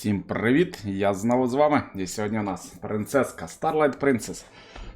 Всім привіт! Я знову з вами. І сьогодні у нас принцеска Starlight Princess.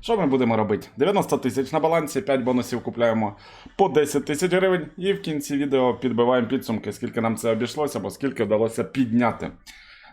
Що ми будемо робити? 90 тисяч на балансі, 5 бонусів купляємо по 10 тисяч гривень, і в кінці відео підбиваємо підсумки, скільки нам це обійшлося, або скільки вдалося підняти.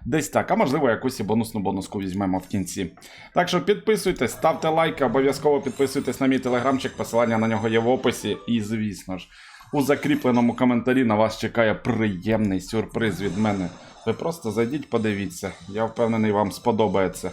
Десь так, а можливо, якусь і бонусну бонуску візьмемо в кінці. Так що підписуйтесь, ставте лайки, обов'язково підписуйтесь на мій телеграмчик, посилання на нього є в описі. І, звісно ж, у закріпленому коментарі на вас чекає приємний сюрприз від мене. Ви просто зайдіть, подивіться. Я впевнений, вам сподобається.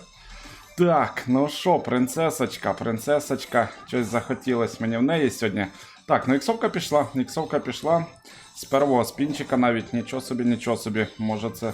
Так, ну що, принцесочка, принцесочка. Щось захотілось мені в неї сьогодні. Так, ну іксовка пішла, іксовка пішла. З первого спінчика навіть нічого собі, нічого собі. Може це.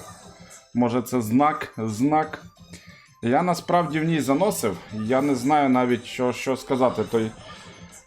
Може це знак, знак. Я насправді в ній заносив. Я не знаю навіть, що, що сказати. Той...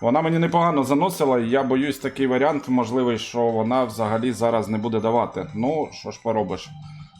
Вона мені непогано заносила, і я боюсь такий варіант можливий, що вона взагалі зараз не буде давати. Ну, що ж поробиш.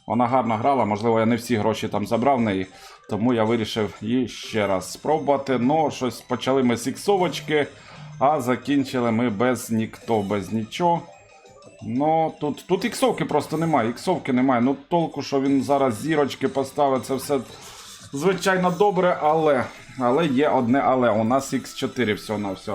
Вона гарно грала, можливо, я не всі гроші там забрав в неї, тому я вирішив її ще раз спробувати. Ну, щось почали ми з іксовочки, а закінчили ми без ніхто, без нічого. Ну, тут, тут іксовки просто немає, іксовки немає. Ну, толку, що він зараз зірочки поставить, це все звичайно добре, але. Але є одне але. У нас X4 всього на все.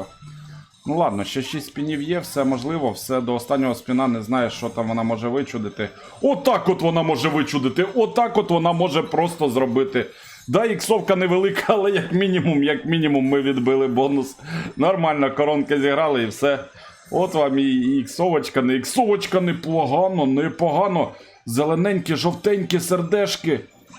Ну ладно, ще 6 спінів є, все можливо, все до останнього спіна не знає, що там вона може вичудити. Отак от вона може вичудити, отак от вона може просто зробити. Да, іксовка невелика, але як мінімум, як мінімум, ми відбили бонус. Нормально, коронки зіграли і все. От вам і іксовочка, не іксовочка, непогано, непогано. Зелененькі, жовтенькі сердешки.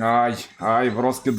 Ай, ай, розкид.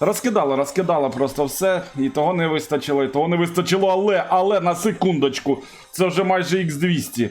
Розкидала, розкидала просто все. І того не вистачило, і того не вистачило, але, але на секундочку. Це вже майже Х200.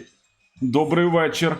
Добрий вечір.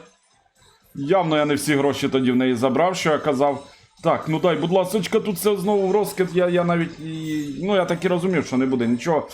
Явно я не всі гроші тоді в неї забрав, що я казав. Так, ну дай, будь ласочка, тут все знову в розкид. Я, я навіть. і- Ну, я так і розумів, що не буде нічого.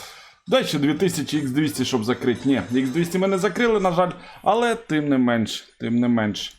Дай ще 2000 Х200, щоб закрити. Ні, Х200 ми не закрили, на жаль, але тим не менш, тим не менш.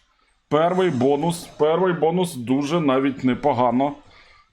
Перший бонус, перший бонус дуже навіть непогано.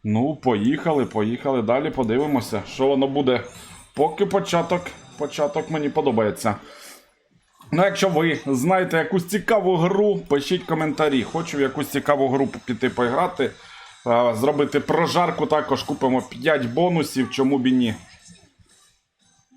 Ну, поїхали, поїхали далі, подивимося, що воно буде. Поки початок, початок мені подобається. Ну, якщо ви знаєте якусь цікаву гру, пишіть коментарі. Хочу в якусь цікаву гру піти поіграти. Зробити прожарку також купимо 5 бонусів, чому б і ні.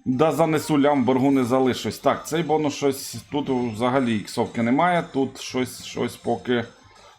Да занесу лям, боргу не залишусь. Так, цей бонус щось. Тут взагалі іксовки немає. Тут щось, щось поки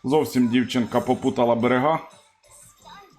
зовсім дівчинка попутала берега.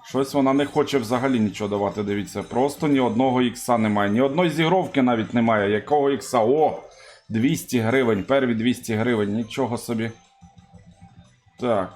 Щось вона не хоче взагалі нічого давати, дивіться. Просто ні одного ікса немає. Ні одної зігровки навіть немає. Якого ікса? О! 200 гривень, перві 200 гривень, нічого собі. Так.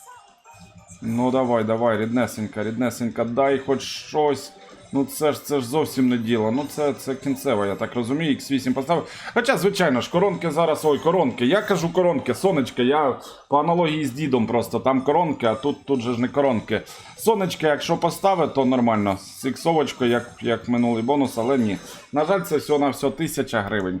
Ну давай, давай, ріднесенька, ріднесенька, дай хоч щось. Ну це ж це ж зовсім не діло. Ну це, це кінцева, я так розумію. X8 поставив. Хоча, звичайно ж, коронки зараз. Ой, коронки. Я кажу коронки, сонечка, я по аналогії з дідом просто. Там коронки, а тут, тут же ж не коронки. Сонечка, якщо поставить, то нормально. З іксовочкою, як, як минулий бонус, але ні. На жаль, це всього на все 1000 гривень.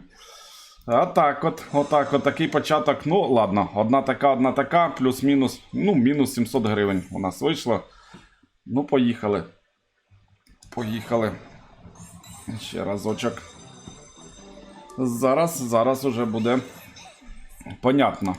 А так от, отак, от такий початок. Ну, ладно, одна така, одна така, плюс-мінус. Ну, мінус 700 гривень у нас вийшло. Ну, поїхали. Поїхали. Ще разочок. Зараз, зараз уже буде понятно.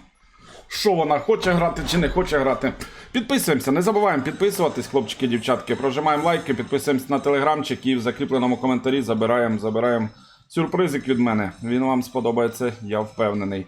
Що вона хоче грати чи не хоче грати. Підписуємося, не забуваємо підписуватись, хлопчики, дівчатки. Прожимаємо лайки, підписуємося на телеграмчик і в закріпленому коментарі забираємо, забираємо сюрпризик від мене. Він вам сподобається, я впевнений.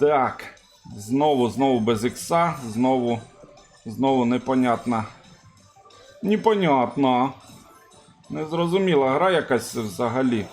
Так, знову, знову без ікса, знову, знову непонятна. Непонятно. Незрозуміла гра якась взагалі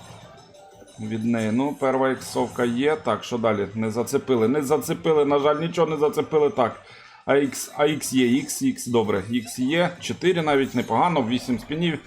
від неї. Ну, перша іксовка є. Так, що далі? Не зацепили. Не зацепили, на жаль, нічого не зацепили. Так. А X, а X є, X, X, добре. X є, 4 навіть непогано, 8 спінів.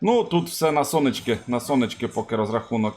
Ну, тут все на сонечки, на сонечки поки розрахунок.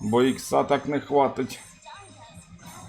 Бо Ікса так не хватить.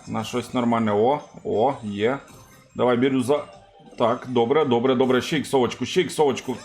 На щось нормальне. О, о, є. Давай бірю за. Так, добре, добре, добре. Ще іксовочку, ще іксовочку.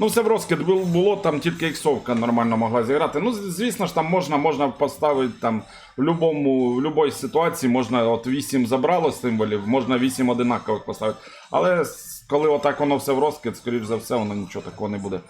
Ну, все в розкид бу- було, там тільки іксовка нормально могла зіграти. Ну, звісно ж, там можна, можна поставити там в любому, в любой ситуації можна от 8 забрало символів, можна 8 одинакових поставити. Але коли отак воно все в розкид, скоріш за все, воно нічого такого не буде.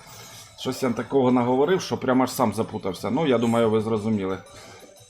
Щось я такого наговорив, що прямо аж сам запутався. Ну, я думаю, ви зрозуміли.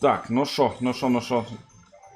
Так, ну що, ну що, ну що.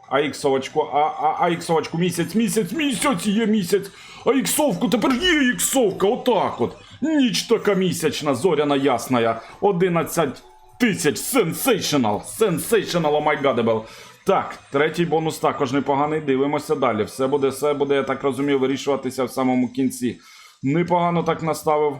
А іксовочку, а, а, а іксовочку місяць, місяць, місяць є місяць. А іксовку тепер є іксовка, отак от. Ніч така місячна, зоряна ясна. 11 тисяч. Sensational, oh my. Так, третій бонус також непоганий. Дивимося далі. Все буде, все буде, я так розумію, вирішуватися в самому кінці. Непогано так наставив.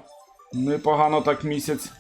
Непогано так місяць.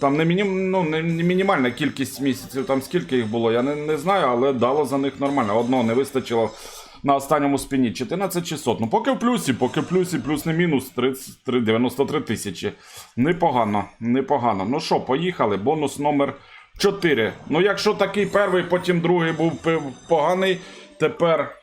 Там не, мінім, ну, не мінімальна кількість місяців, там скільки їх було, я не, не знаю, але дало за них нормально. Одного не вистачило на останньому спині. 14600. Ну, поки в плюсі, поки в плюсі, плюс не мінус 33, 93 тисячі. Непогано, непогано. Ну що, поїхали. Бонус номер 4. Ну, якщо такий перший, потім другий був поганий, тепер.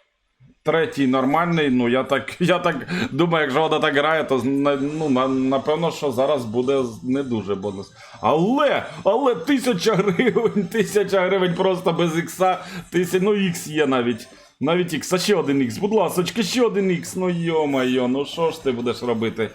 Третій нормальний, ну я так, я так думаю, якщо вона так грає, то ну, напевно, що зараз буде не дуже бонус. Але, але тисяча гривень, тисяча гривень просто без ікса, тисяч, ну ікс є навіть. Навіть ікс, а ще один ікс, будь ласочка, ще один ікс, ну йо-майо, ну що ж ти будеш робити?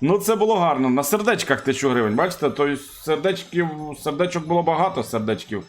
Ну це було гарно. На сердечках тисячу гривень, бачите, то сердечків, сердечок було багато сердечків.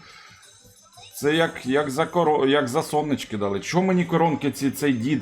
Це як, як, за коро... як за сонечки дали. Чому мені коронки ці, цей дід?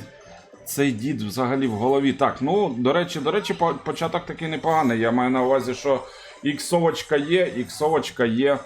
Цей дід взагалі в голові. Так, ну, до речі, до речі, початок такий непоганий. Я маю на увазі, що іксовочка є, іксовочка є.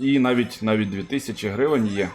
І навіть навіть 2000 гривень є.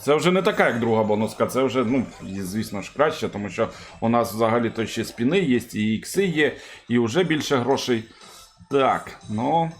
Це вже не така, як друга бонуска, це вже, ну, звісно ж, краще, тому що у нас взагалі то ще спіни є, і ікси є, і вже більше грошей. Так, ну.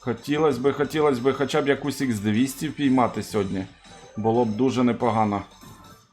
Хотілося би, хотілося би хоча б якусь X200 впіймати сьогодні. Було б дуже непогано.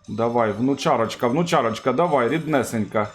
Давай, внучарочка, внучарочка, давай, ріднесенька.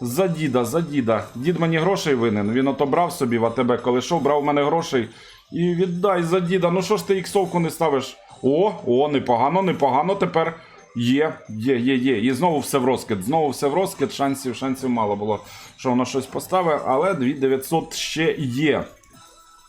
За діда, за діда. Дід мені грошей винен. Він ото брав собі в АТБ, коли йшов, брав у мене грошей. І віддай за діда. Ну що ж ти іксовку не ставиш? О, о, непогано, непогано тепер. Є, є, є, є. І знову все в розкид. Знову все в розкид. Шансів, шансів мало було, що воно щось поставить, але 2900 ще є.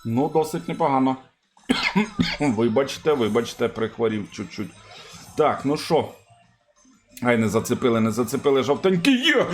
Ну, досить непогано. вибачте, вибачте, прихворів чуть-чуть. Так, ну що? Ай, не зацепили, не зацепили жовтенькі. Є!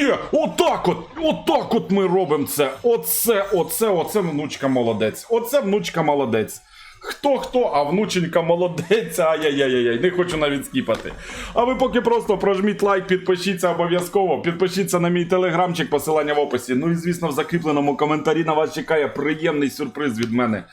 Є! Отак от! Отак от ми робимо це! Оце, оце, оце внучка молодець. Оце внучка молодець. Хто хто, а внученька молодець. Ай-яй-яй-яй, не хочу навіть скіпати. А ви поки просто прожміть лайк, підпишіться обов'язково, підпишіться на мій телеграмчик, посилання в описі. Ну і звісно, в закріпленому коментарі на вас чекає приємний сюрприз від мене.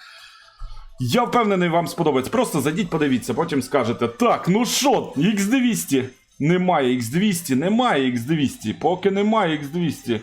Я впевнений, вам сподобається. Просто зайдіть, подивіться, потім скажете: так, ну що, X200? Немає X200, немає X200. Поки немає X200.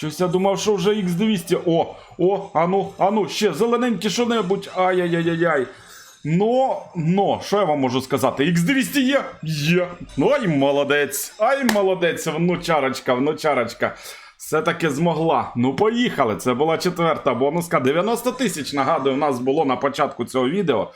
Щось я думав, що вже X200. О, о, ану, ану, ще зелененьке що-небудь. Ай-яй-яй-яй. Но, но, що я вам можу сказати? X200 є? Є. Ну, ай, молодець. Ай, молодець, внучарочка, внучарочка. Все-таки змогла. Ну, поїхали. Це була четверта бонуска. 90 тисяч, нагадую, у нас було на початку цього відео.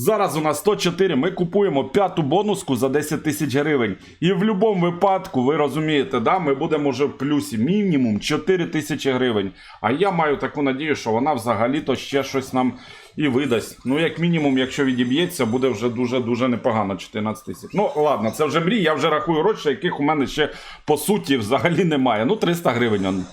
Зараз у нас 104, ми купуємо п'яту бонуску за 10 тисяч гривень. І в будь-якому випадку, ви розумієте, да, ми будемо вже в плюсі мінімум 4 тисячі гривень. А я маю таку надію, що вона взагалі-то ще щось нам і видасть. Ну, як мінімум, якщо відіб'ється, буде вже дуже-дуже непогано 14 тисяч. Ну, ладно, це вже мрій, я вже рахую гроші, яких у мене ще по суті взагалі немає. Ну, 300 гривень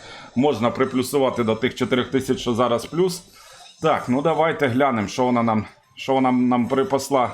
можна приплюсувати до тих 4 тисяч, що зараз плюс. Так, ну давайте глянемо, що вона нам, що вона нам припасла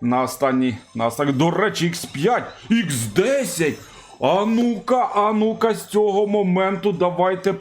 на останній. На останній. До речі, X5, X10. А ну-ка, а ну-ка, з цього моменту давайте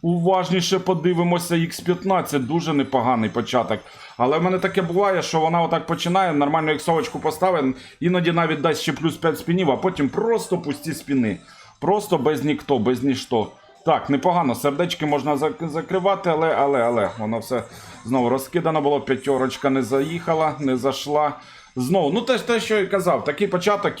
уважніше подивимося. X15 дуже непоганий початок. Але в мене таке буває, що вона отак починає, нормальну іксовочку поставить, іноді навіть дасть ще плюс 5 спінів, а потім просто пусті спіни. Просто без ніхто, без ніщо. Так, непогано, сердечки можна закривати, але, але, але, воно все знову розкидано було, п'ятерочка не заїхала, не зайшла. Знову, ну те, те, що я казав, такий початок,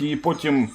і потім.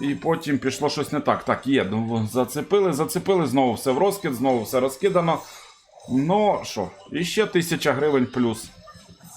І потім пішло щось не так. Так, є. ну, Зацепили, зацепили, знову все в розкид, знову все розкидано. Ну що, і ще тисяча гривень плюс.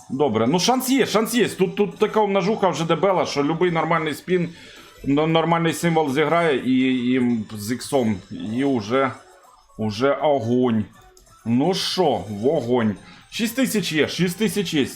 Добре, ну шанс є, шанс є. Тут, тут така умножуха вже дебела, що будь-який нормальний спін, нормальний символ зіграє і, їм з іксом. І вже, уже огонь. Ну що, вогонь. 6 тисяч є, 6 тисяч є.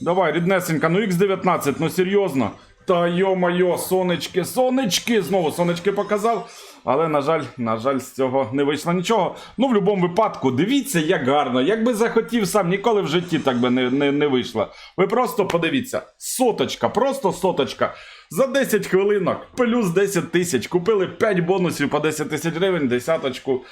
Давай, ріднесенька, ну Х19, ну серйозно. Та йо-моє, сонечки, сонечки! Знову сонечки показав. Але, на жаль, на жаль, з цього не вийшло нічого. Ну, в будь-якому випадку, дивіться, як гарно. Якби захотів сам, ніколи в житті так би не, не, не вийшло. Ви просто подивіться, соточка, просто соточка. За 10 хвилинок, плюс 10 тисяч. Купили 5 бонусів по 10 тисяч гривень, десяточку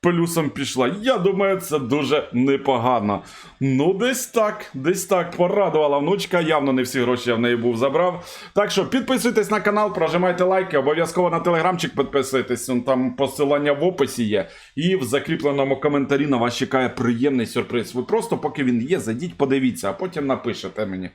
плюсом пішла. Я думаю, це дуже непогано. Ну, десь так, десь так порадувала внучка. Явно не всі гроші я в неї був забрав. Так що підписуйтесь на канал, прожимайте лайки, обов'язково на телеграмчик підписуйтесь. Там посилання в описі є. І в закріпленому коментарі на вас чекає приємний сюрприз. Ви просто, поки він є, зайдіть, подивіться, а потім напишете мені.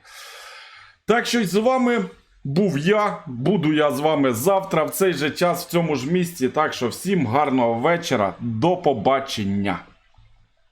Так що з вами був я, буду я з вами завтра в цей же час в цьому ж місці. Так що всім гарного вечора, до побачення.